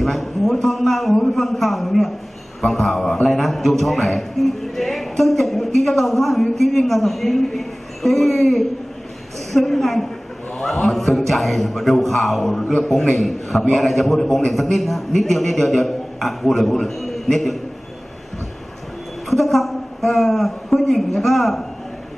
ช่ไหมโอ้โหทองมาโอ้โหฟังข่าวอยู่เนี่ยฟังข่าวอะอะไรนะอยู่ช่องไหนตั้งเจ็ดเมื่อกี้ก็เราข้างเมื่อกี้วิ่งกันสองนี้เอ้ยซื้อไงมันซึ้งใจมาดูข่าวเรื่องโป้งเหน่งครับมีอะไรจะพูดในโป้งเหน่งสักนิดนะนิดเดียวนิดเดียวเดี๋ยวอะพูดเลยพูดเลยนิดเดียวคุณต้องครับเอ่อผู้หญิงแล้วก็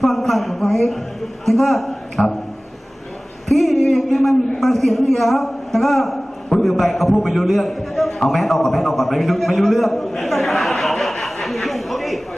ฟังข่าวเอาไว้แล้วก็ครับ พี่นี่มันมันเสียงดีแล้วแล้วก็ พูดลืมไปเขาพูดไม่รู้เรื่อง เอาแมสออกก่อนแมสออกก่อนไม่รู้ไม่รู้เรื่อง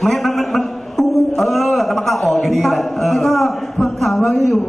แมสมันมันมันอู้เออแล้วมันก็ออกอยู่ดีแหละแล้วก็ฟังข่าวไว้อยู่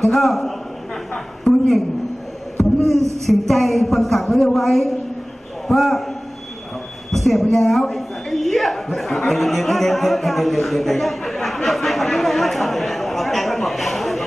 แล้วก็ผู้หญิงผมเสียใจฟังข่าวไว้ไว้ ว่าเสียไปแล้ว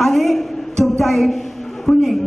อันนี้ถูกใจผู้หญิง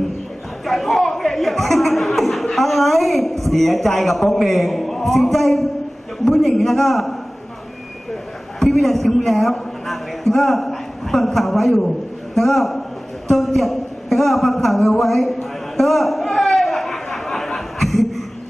ยใจกับโป๊กเองเสียใจผู้หญิงแล้วก็พี่วิทยาสิงห์แล้วแล้วก็ฟังข่าวไว้อยู่ แล้วก็โจนเจ็ดแล้วก็ฟังข่าวเอาไว้แล้วก็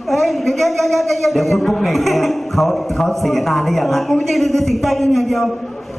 เอ้ยเดี๋ยวเดี๋ยวเดี๋ยวเดี๋ยวเดี๋ยวเดี๋ยวคุณโป๊กเองเนี่ยเขาเขาเสียนานหรือยังฮะผมไม่ได้จะสิงใจอย่างเดียว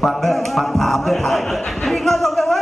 ฟังด้วยฟังถามด้วยถามมีข้อสงสัยไว้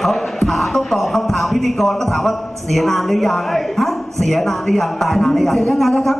เขาถามต้องตอบคำถาม พิธีกรก็ถามว่าเสียนานหรือยังฮะเสียนานหรือยังตายนานหรือยังเสียตั้งนานแล้วครับ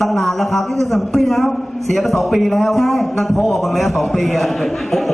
ตั้งนานแล้วครับนี่จะสองปีแล้ว เสียไปสองปีแล้วใช่นั่นพ่อมึงแล้วสองปีอะโอ้โห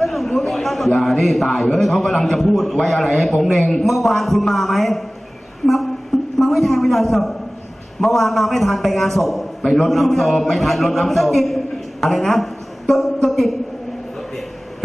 ก็หนูรู้มีข้อสงอสัยย่านี่ตายเฮ้ยเขากำลังจะพูดไว้อะไรให้โป้งเหน่งเมื่อวานคุณมาไหมมามาไม่ทันเวลาสอบเมื่อวานมาไม่ทันไปงานศพไปรดน้ำศพไม่ทันรดน้ำศพติดอะไรนะตัวตัวติด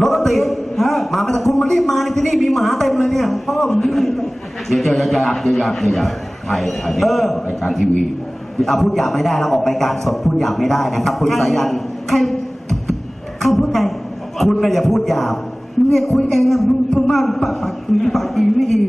รถติดฮมาไม่แต่คุณมารีบมาในที่นี่มีหมาเต็มเลยเนี่ยพ่อผมนี่ เดี๋ยวจะจะยับจะยับจะยับไทยไทยเออ รายการทีวีเอาพูดหยาบไม่ได้เราออกรายการสดพูดหยาบไม่ได้นะครับ คุณสายัน ใครใครพูดไงคุณน่ะอย่าพูดหยาบ เนี่ยคุยเองอะมึพูดมากปากปากดีปากดีไม่ดี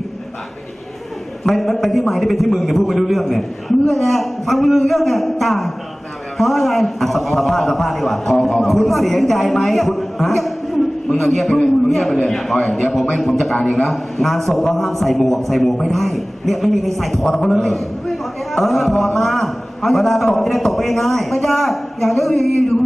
ไม่ไม่เป็นที่ไม้ที่เป็นที่มึงเนี่ยพูดไม่รู้เรื่องเนี่ยมึงแหละฟังมึงเรื่องอะตายเพราะอะไรสัมภาษณ์สัมภาษณ์ดีกว่าคุณเสียใจไหมคุณฮะ มึงเอาเงียบไปเลยมึงเงียบไปเลยปล่อยเดี๋ยวผมไม่ผมจัดการเองแล้วงานศพก็ห้ามใส่หมวกใส่หมวกไม่ได้ เนี่ยไม่มีใครใส่ถอดออกมาเลยเออถอดมาเวลาตกจะได้ตกไม่ง่ายไม่ได้อย่าได้มีดู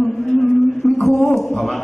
มีครูเพราะว่า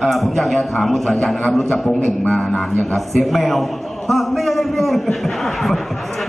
เอ่อผมอยากจะถามคุณสายันนะครับ รู้จักโป้งเหน่งมานานยังครับ เสียงแมวอะไม่ได้ไม่ได้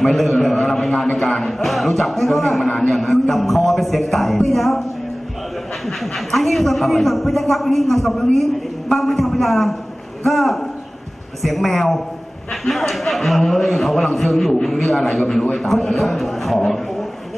ไม่เลิกเลยเราเป็นงานในการ รู้จักโป้งเหน่งมานานยังฮะกับคอเป็นเสียงไก่ไปแล้ว อันนี้สองนี้สองไปนะครับอันนี้งานสองตรงนี้บางไม่ธรรมดา ก็เสียงแมวเฮ้ยเขากำลังซึ้งอยู่มึงเรียกอะไรก็ไม่รู้ไอ้ตายขอ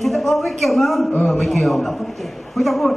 จะตะโกนไม่เกี่ยวมั้งเออไม่เกี่ยวไม่ต้องพูด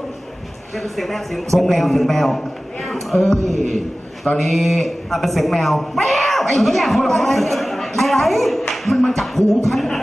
เสียงแมวเสียงเสียงแมวเสียงแมว เอ้ยตอนนี้อะเป็นเสียงแมวแมวไอ้เหี้ยคนละคนอะไรมันมาจับหู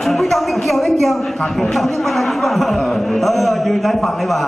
ฉันไม่ต้องไม่เกี่ยวไม่เกี่ยวครับทำเรื่องอะไรดีกว่าเออเออยืนได้ฟังได้ป่ะ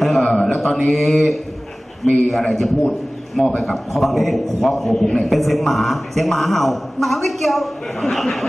เออ แล้วตอนนี้มีอะไรจะพูดมอบไปกับครอบครัวครอบครัวผมเนี่ยเป็นเสียงหมา เสียงหมาเห่า หมาไม่เกี่ยว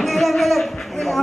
ไม่ได้ไม่ได้ไม่ได้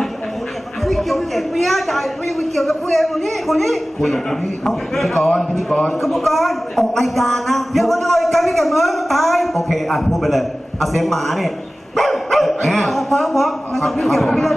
ไม่เกี่ยวไม่เกี่ยวไม่ได้จ่ายไม่ไม่เกี่ยวกับผู้เองคนนี้คนนี้คุยกับคนนี้เอ้าพิธีกรพิธีกรกรรมการออกรายการนะเดี๋ยวคนอื่นกันไม่กับมึงตายโอเคอะพูดไปเลยเอาเสียงหมาเนี่ยแหมพอพอพอมันจะไม่เกี่ยวไม่ได้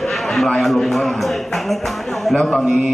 ทำลายอารมณ์ไว้ฮะแล้วตอนนี้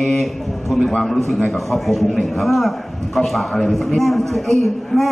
คุณมีความรู้สึกไงกับครอบครัวพุงเหน่งครับ ก็ฝากอะไรไปสักนิดแม่เสียเองแม่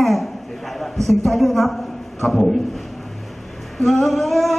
เสียใจด้วยครับ ครับผมเอ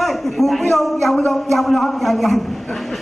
อกูไม่ลงยาวไม่ลงยาวไม่ลงยาวยัง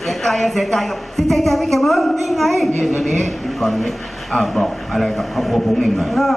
เสียใจอะเสียใจกับเสียใจใจไม่เกี่ยวมึงนี่ไงนี่เดี๋ยวนี้ก่อนนี้อ่าบอกอะไรกับครอบครัวพุงเหน่งหน่อยแล้วก็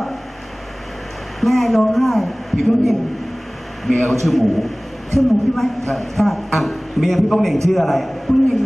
แม่ร้องไห้พี่หมูรู้เองเมียเขาชื่อหมู ชื่อหมูใช่ไหมใช่ใช่อะเมียพี่โป้งเหน่งชื่ออะไรผู้หญิง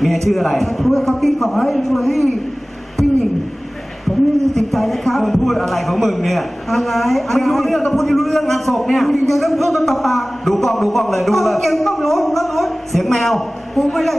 เมียชื่ออะไรถ้าพูดเขาพี่ขอให้ช่วยให้พี่หญิงผมนี่เสียใจนะครับ มึงพูดอะไรของมึงเนี่ย อะไรอะไรไม่รู้เรื่องก็พูดที่รู้เรื่องงานศพเนี่ยผู้หญิงจะต้องพูดต่อปากดูกล้องดูกล้องเลยดูต้องเลยเก่งต้องรู้ต้องรู้เสียงแมว กูไม่ได้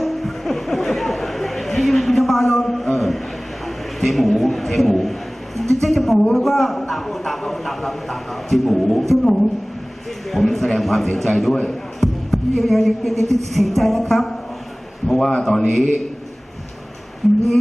ที่มันจะมาลงเออเจ๊หมูเจ๊หมูจะจะหมูแล้วก็ตามตามตามตามตามเจ๊หมู ชื่อหมู ผมแสดงความเสียใจด้วยอย่าอย่าอย่าอย่าเสียใจนะครับเพราะว่าตอนนี้อย่างนี้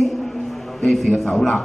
ได้เสียเสาหลัก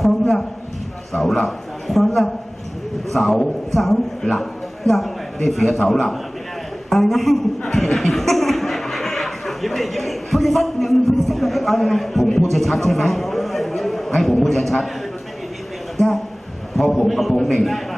ความหลับเสาหลัก ความหลับเสาเสาหลัก หลับได้เสียเสาหลัก อะไรนะพูดชัดๆเนี่ยพูดชัดๆเลยเอาเลยนะผมพูดชัดๆใช่ไหมให้ผมพูดชัดได้ๆเพราะผมกับโป้งเหน่งพูด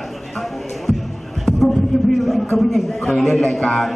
พี่พี่กับพี่หนึ่งเคยเล่นรายการ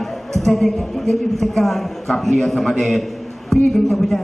จะเด็กเด็กเป็นกิจการกับเฮียสมเดชพี่เด็กจะไปได้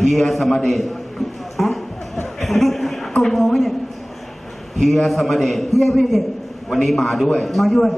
เฮียสมเดชฮะโกงงไหมเนี่ยเฮียสมเดชเฮียพี่เด็กวันนี้มาด้วย มาด้วย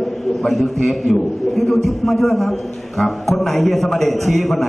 บันทึกเทปอยู่นี่ดูทิปมาด้วยครับ ครับ คนไหนเฮียสมเดชชี้คนไหน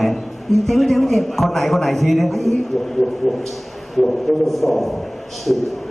นี่เจ๊เจ๊เด็กคนไหนคนไหนชี้ดิไอ้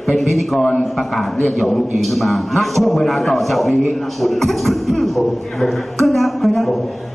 เป็นพิธีกรประกาศเรียกหยองลูกหยีขึ้นมาณช่วงเวลาต่อจากนี้ขึ้นแล้วขึ้นแล้ว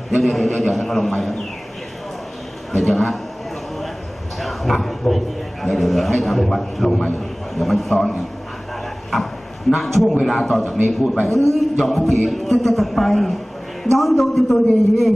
เดี๋ยวเดี๋ยวเดี๋ยวเดี๋ยวให้เขาลงไปครับเดี๋ยวจะฮะอะเดี๋ยวเดี๋ยวให้ทางวัดลงมาเดี๋ยวมันซ้อนกันอะณช่วงเวลาต่อจากนี้พูดไปหยองลูกหยีจะจะจะไปน้องโดนจะตัวเดียวเอง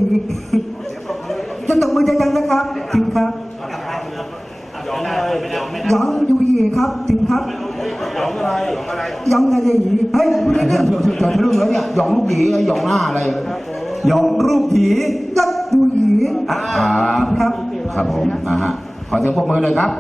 จะตกมือใจะยังนะครับถึงครับ ยองยูยีครับถึงครับยองอะไรยีเฮ้ยพูดเดี๋เรื่ยอวงเดี๋ยวเดี๋ยวเรื่องแล้วเนี่ยหยองลูกหยีไอ้หยองหน้าอะไรยองรูปผียักยูยีครับครับครับผมนะฮะขอเสียงปรบมือเลยครับ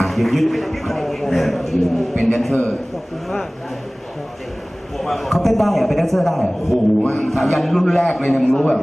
อะยืนยืนเออเป็นแดนเซอร์เขาเต้นได้เหรอะเป็นแดนเซอร์ได้เหรอโอ้โหสายันรุ่นแรกเลยเนี่ยมึงรู้แบบ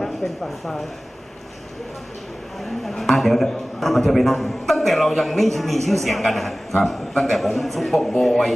อะเดี๋ยวเดี๋ยวอะมันจะไปนั่ง ตั้งแต่เรายังไม่มีชื่อเสียงกันนะฮะครับ ตั้งแต่ผมซุปเปอร์บอย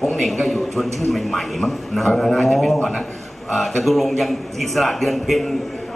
พงเหน่งก็อยู่ชวนชื่นใหม่ๆมั้งนะครัฮะบน่าจะเป็นตอนนั้นเอ่อจตุรงค์ยังอิสระเดือนเพ็ญ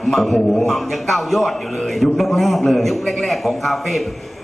หม่โอ้โหำหม่ำยังก้าวยอดอยู่เลยยุคแรกๆเลย ยุคแรก ๆ ของคาเฟ่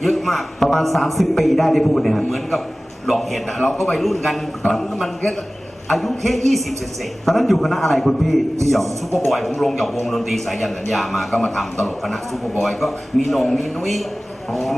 เยอะมาก ประมาณ 30 ปีได้ที่พูดเนี่ยครับเหมือนกับดอกเห็ดอะเราก็วัยรุ่นกันตอนนั้นมันแค่ อายุแค่ยี่สิบเศษตอนนั้นอยู่คณะอะไรคุณพี่พี่หยองซุปเปอร์บอยผมลงจากวงดนตรีสายันสัญญามาก็มาทำตลกคณะซุปเปอร์บอยก็มีโหนงมีนุ้ย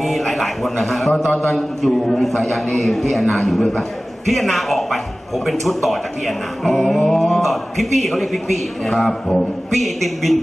มีหลาย ๆ คนนะฮะตอนตอนตอนอยู่วงสายันนี่พี่แอนนาอยู่ด้วยปะพี่แอนนาออกไป ผมเป็นชุดต่อจากพี่แอนนาอ๋อต่อพี่ปี้เขาเรียกพี่ปี้นะครับผมปี้ไอติมบิน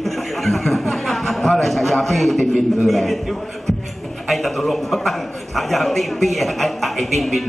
เพราะอะไรฉายาพี่ตินบินคืออะไรไอจตุรงค์เขาตั้งฉายาตี้ปี้ไอไอติมบิน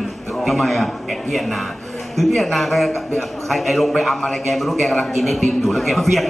ทำไมอะแกพี่แอนนา คือพี่แอนนาแกใครไอลงไปอำอะไรแกไม่รู้แกกำลังกินไอติมอยู่แล้วแกเฟี้ยง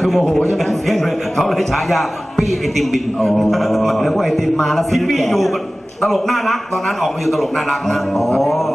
คือโมโหใช่ไหมเฟี้ยงเลยเขาเลยฉายาปี้ไอติมบินอ๋อแล้วก็ไอติมมาแล้วซื้พี่อปี้แกะอยู่กับตลกน่ารักตอนนั้นออกมาอยู่ตลกน่ารักนะอ๋อ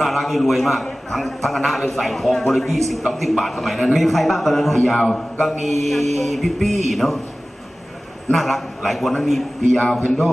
น่ารักนี่รวยมาก ทั้งทั้งคณะเลยใส่ทองคนละยี่สิบสามสิบบาทสมัยนั้นนะมีใครบ้างตอนนั้นพี่ยาวก็มีพี่ปี้เนาะ น่ารักหลายคนนั้นมีพี่ยาวเพนโด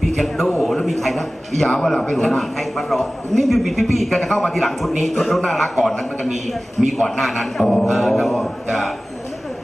พี่แคนโดแล้วมีใครนะพี่ยาวว่าเราเป็นหัแล้ววหน้ามีใครพัดรอนี่พี่พี่ปี้ก็จะเข้ามาทีหลังชุดนี้ชุดชุดน่ารักก่อนนั้นมันจะมีมีก่อนหน้านั้นอ๋อเออจะจะ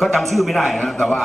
ก็จำชื่อไม่ได้นะแต่ว่า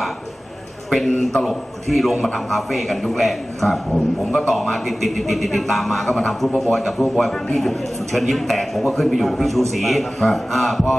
เป็นตลกที่ลงมาทำคาเฟ่กันยุคแรกครับผมผมก็ต่อมาติดติดติดติดติดติดตามมาก็มาทำทูปเปอร์บอยกับทูปเปอร์บอยผมพี่เชิญยิ้มแตกผมก็ขึ้นไปอยู่กับพี่ชูศรีครับอ่าพอ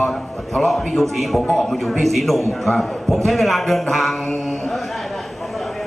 ทะเลาะกับพี่ชูศรีผมก็ออกมาอยู่พี่ศรีหนุ่มครับผมใช้เวลาเดินทาง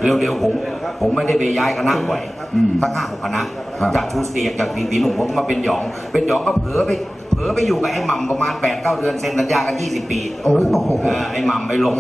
เร็วๆ ผมผมไม่ได้ไปย้ายคณะบ่อยอืมทั้งห้าหกคณะ ครับ จากชูเสียกจากสีสีหนุ่มผมก็มาเป็นหยอง เป็นหยองก็เผลอไป เผลอไปอยู่กับไอ้หม่ำประมาณ8ปดเก้าเดือนเซ็นสัญญากัน20 ปีโอ้โห เออไอ้หม่ำไปลง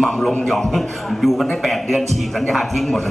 หม่ำลงหยอง อยู่กันได้ 8 เดือนฉีกสัญญาทิ้งหมด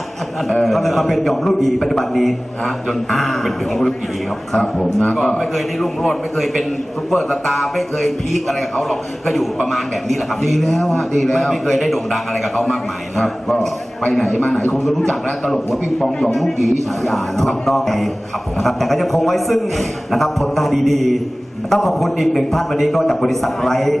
เออ ก็เลยมาเป็นหยองรูปผีปัจจุบันนี้ นะจนเป็นหยองลูกดีครับ ครับผมนะก็ก็ไม่เคยได้รุ่งโรจน์ไม่เคยเป็นซุปเปอร์สตาร์ไม่เคยพีคอะไรกับเขาหรอกก็อยู่ประมาณแบบนี้แหละครับดีแล้วฮะดีไม่แล้วไม่เคยได้โด่งดังอะไรกับเขามากมายคนะรับก็ไปไหนมาไหนคงจะรู้จักแล้วตลกหัวปิงปองหยองลูกหยีฉายาเนาะ ถูกต้องครับผมนะครับ แต่ก็จะคงไว้ซึ่งนะครับผลงานดีๆ ต้องขอบคุณอีกหนึ่งท่านวันนี้ก็จากบริษัทไลท์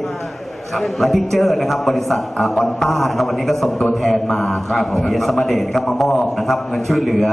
ครับไลท์พิกเจอร์นะครับ บริษัทออนต้านะครับวันนี้ก็ส่งตัวแทนมาครับผม เยสมาเดชครับมามอบนะครับเงินช่วยเหลือ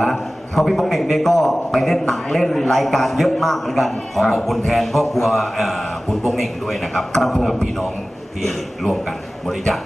เพราะพี่ปงเอกเนี่ยก็ไปเล่นหนังเล่นรายการเยอะมากเหมือนกัน ขอขอบคุณแทนครอบครัวเอ่อคุณโป้งเหน่งด้วยนะครับครับผมแล้วพี่น้องที่ร่วมกันบริจาค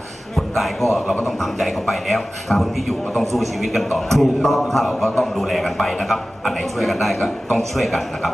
คนตายก็เราก็ต้องทำใจเขาไปแล้ว ครับคนที่อยู่ก็ต้องสู้ชีวิตกันต่อไปถูกต้องครับ เราก็ต้องดูแลกันไปนะครับ อันไหนช่วยกันได้ก็ต้องช่วยกันนะครับ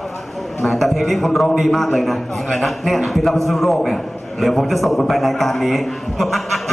แหมแต่เพลงนี้คุณร้องดีมากเลยนะเพลงอะไรนะ เนี่ยพิษรับพิษณุโรคเนี่ย เดี๋ยวผมจะส่งคุณไปรายการนี้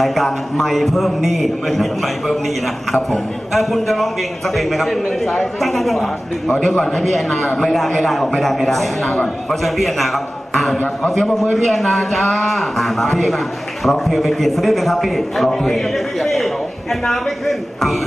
รายการไม่เพิ่มหนี้ไม่มีใหม่เพิ่มหนี่นะครับผม เออคุณจะร้องเพลงสักเพลงไหมครับได้ได้ได้อ๋อเดี๋ยวก่อนให้พี่แอนนาไม่ได้ไม่ได้บอกไม่ได้ไม่ได้ ให้แอนนาก่อน ขอเชิญพี่แอนนาครับ อ่าครับขอเสียงปรบมือให้พี่แอนนาจ้าอ่ามาพี่มาร้องเพลงเป็นเกียรติสักนิดนึงครับพี่ร้องเพลงพี่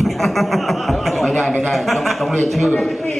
ไม่ได้ไม่ได้ต้องต้องเรียกชื่อ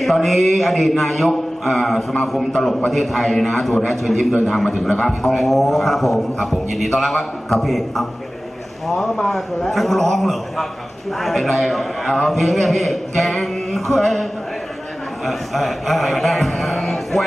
ตอนนี้อดีตนายกอ่าสมาคมตลกประเทศไทยนะตัวแทนเชิญยิ้มเดินทางมาถึงแล้วครับโอ้ครับผมครับผมยินดีต้อนรับครับครับพี่เอานักร้องเหรอเป็นไรเอาเพลงเนี่ยพี่แกงคุย เออเออเออได้แคว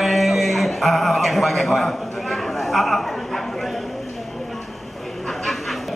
แกงควายแกงควาย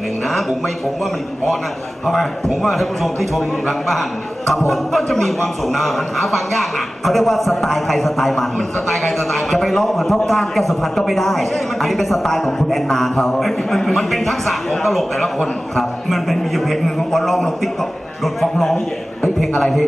หนึ่งนะผมไม่ผมว่ามันเพราะนะทำไมผมว่าท่านผู้ชมที่ชมทางบ้านครับผมก็จะมีความสุขนะหาฟังยากนะเขาเรียกว่าสไตล์ใครสไตล์มันมันสไตล์ใครสไตล์มันจะไปร้องเหมือนพ่อก้านแก้สุพรรณก็ไม่ได้ อันนี้เป็นสไตล์ของคุณแอนนาเขามันมันเป็นทักษะของตลกแต่ละคนครับ มันเป็นมีอยู่เพลงหนึ่งของบอลร้องลงติ๊กต็อกโดนฟ้องร้องเฮ้ยเพลงอะไรพี่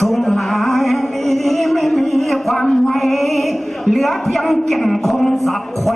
ทุ่งนาแห่งนี้ไม่มีความไว้เหลือเพียงเก่งคงสับเคว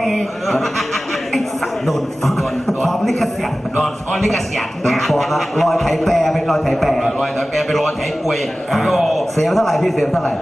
ไอ้สัตว์โดนฟ้องโดนโดน พร้อมลิขสิทธิ์รอนซ้อนลิขเสียดโดนฟ้องอะรอยไถแปรเป็นรอยไถแปรรอยแต่แกไปรอไถป่วยโอ้เสียเท่าไหร่พี่เสียเท่าไหร่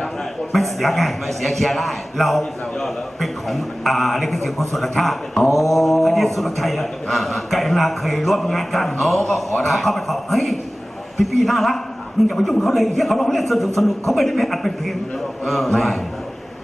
ไม่เสียไง ไม่เสียเคลียร์ได้ เราเป็นของอ่าลิขสิทธิ์ของสุรชาติโอ้ อันนี้สุรชัยอะอ่าฮะกับแอนนาเคยร่วมงานกันเขาก็ขอได้ เขาเข้าไปขอเฮ้ยพี่พี่น่ารัก มึงอย่าไปยุ่งเขาเลยเฮียเขาร้องเล่นสนุกสนุกเขาไม่ได้ไปอัดเป็นเพลงเออไม่ใช่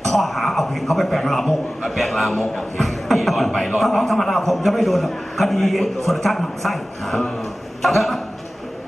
ข้อหาเอาเพลงเขาไปแปลงลามกมาแปลงลามกโอเคนี่รอดไปรอดถ้าไปร้องธรรมดาผมจะไม่โดนหรอกคดีสุรชาติหนักไส้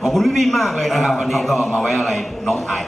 ขอบคุณพี่พี่มากเลยนะครับ วันนี้ก็มาไว้อะไรน้องชาย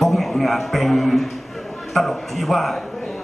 ผมเนี่ยเป็นตลกที่ว่า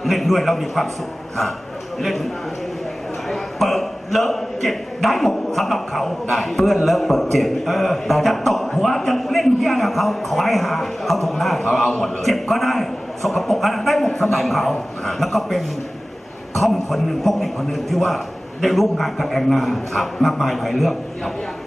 เล่นด้วยแล้วมีความสุขฮะเล่นเปิด เลอะเก็บได้หมดสำหรับเขาได้เปื้อนเลอะเปิดเจ็บเออได้จะตกหัวจะเล่นเยี่ยกับเขาขอให้หาเขาทงได้เขาเอาหมดเลยเจ็บก็ได้ สกปรกก็ได้ได้หมดสำหรับเขาอ่าแล้วก็เป็นคอมคนหนึ่งพวกเด็กคนหนึ่งที่ว่าได้ร่วมงานกับแองนาครับมากมายหลายเรื่อง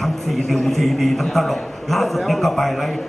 ทั้งซีดีซีดีทั้งตลกล่าสุดนี่ก็ไปไลฟ์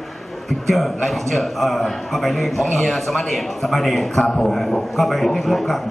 พิกเจอร์ไลฟ์ picture เออก็ไปเล่นของเฮียสมาร์ทเดชสบายดีครับผมเออก็ไปเล่นร่วมกัน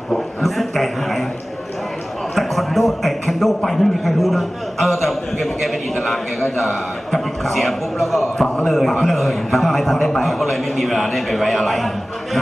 รู้สึกใจหาย แต่คอนโดไอ้เคนโดไปไม่มีใครรู้นะ เออแต่แกแกเป็นอิสลามแกก็จะจะปิดข่าว เสียปุ๊บแล้วก็ฝังเลยฝังเลยครับไม่ทันได้ไป เขาก็เลยไม่มีเวลาได้ไปไว้อะไร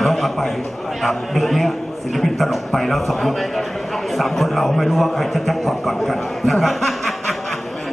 เราก็ไปครับเดือนเนี้ยศิลปินตลกไปแล้วสองสามคนเราไม่รู้ว่าใครจะแจ็คพอตก่อนกันนะครับ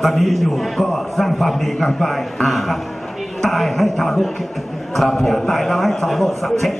ตอนนี้อยู่ก็สร้างความดีกันไปอ่านะครับ ตายให้ชาวโลกคิดถึงครับผม อย่าตายแล้วให้ชาวโลกสับเช็ค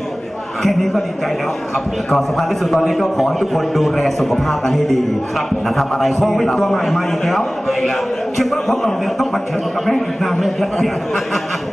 แค่นี้ก็ดีใจแล้วครับผมก็สำคัญที่สุดตอนนี้ก็ขอให้ทุกคนดูแลสุขภาพกันให้ดีครับผมนะครับอะไรโคที่วิดเราตัวใหม่มาอีกแล้วมาอีกแล้วคิดว่าพวกเราเนี่ยต้องมาเชิญกับแม่งอีกนานเลยเดี๋ยว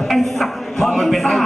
ไอ้สัตว์เพราะมันเป็นซา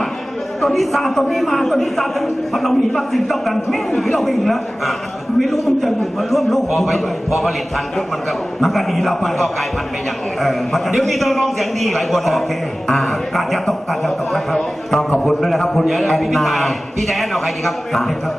ตัวนี้ซาตัวนี้มาตัวนี้ซาตัวนี้พอเราหนีวัคซีนต้องกันแม่งหนีเราไปอีกแล้วอ่า ไม่รู้มึงจะอยู่มาร่วมโลกพอไปกูทำไมพอผลิตทันปุ๊บมันก็มันก็หนีเราไปก็กลายพันธุ์ไปอย่างอื่นเออเพราะฉะนั้นเดี๋ยวมีตัวน้องเสียงดีหลายคนนะโอเคอ่า การจะตกการจะตกนะครับต้องขอบคุณด้วยนะครับ คุณเดี๋ยวแอนพี่นาตายพี่แจ๊นเอาใครดีครับ อะ ครับ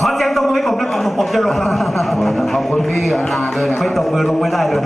ขอเสียงตรงมือให้ผมนะผมผมจะลงแล้วขอบคุณพี่อนาด้วยนะไม่ตกมือลงไม่ได้ด้วย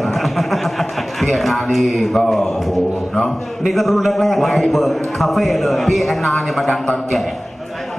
พี่อนานี่ก็โอ้โหเนาะนี่ก็รุ่นแรกๆเลยบุกเบิกคาเฟ่เลยพี่แอนนาเนี่ยมาดังตอนแก่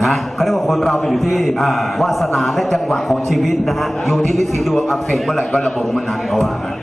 นะเขาเรียกว่าคนเรามันอยู่ที่อ่าวาสนาและจังหวะของชีวิตนะฮะอยู่ที่ลิสีดวงอักเสบเมื่อไหร่ก็ระบบมันนั้นเขาว่างั้น